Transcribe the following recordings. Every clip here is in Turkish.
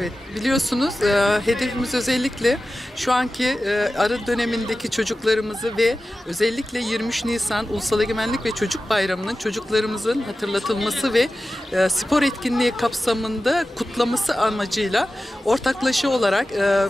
Evet, biliyorsunuz e, hedefimiz özellikle şu anki e, ara dönemindeki çocuklarımızı ve özellikle 23 Nisan Ulusal Egemenlik ve Çocuk Bayramı'nın çocuklarımızın hatırlatılması ve e, spor etkinliği kapsamında kutlaması amacıyla ortaklaşa olarak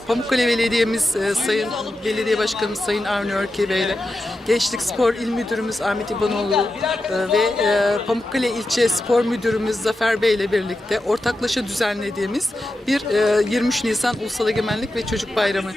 Pamukkale Belediye'miz Sayın Belediye Başkanımız Sayın Avni Örke Bey ile Gençlik Spor İl Müdürümüz Ahmet İbanoğlu ve Pamukkale İlçe Spor Müdürümüz Zafer Bey ile birlikte ortaklaşa düzenlediğimiz bir e, 23 Nisan Ulusal Egemenlik ve Çocuk Bayramı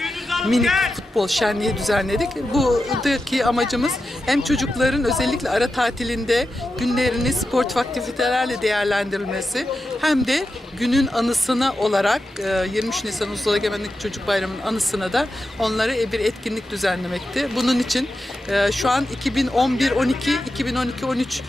minik futbol şenliği düzenledik. Buradaki amacımız hem çocukların özellikle ara tatilinde günlerini sportif aktivitelerle değerlendirilmesi hem de günün anısına olarak e, 23 Nisan Ulusal Egemenlik Çocuk Bayramı'nın anısına da onlara bir etkinlik düzenlemekti. Bunun için e, şu an 2011-12, 2012-13 e,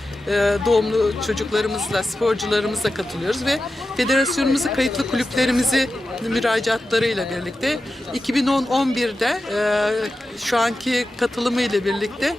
doğumlu çocuklarımızla, sporcularımızla katılıyoruz ve federasyonumuzu kayıtlı kulüplerimizi müracaatlarıyla birlikte 2010-11'de e, şu anki katılımı ile birlikte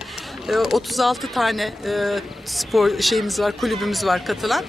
e, 36 tane e, spor şeyimiz var, kulübümüz var katılan.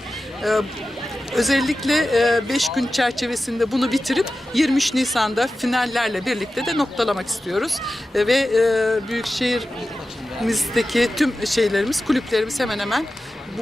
E, Özellikle 5 gün çerçevesinde bunu bitirip 23 Nisan'da finallerle birlikte de noktalamak istiyoruz. E, Ve e, Büyükşehir'imizdeki tüm şeylerimiz, kulüplerimiz hemen hemen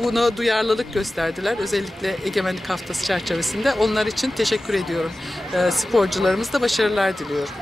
buna duyarlılık gösterdiler. Özellikle Egemenlik Haftası çerçevesinde. Onlar için teşekkür ediyorum. E, Sporcularımız da başarılar diliyorum.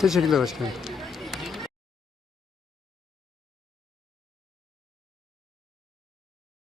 Teşekkürler başkanım.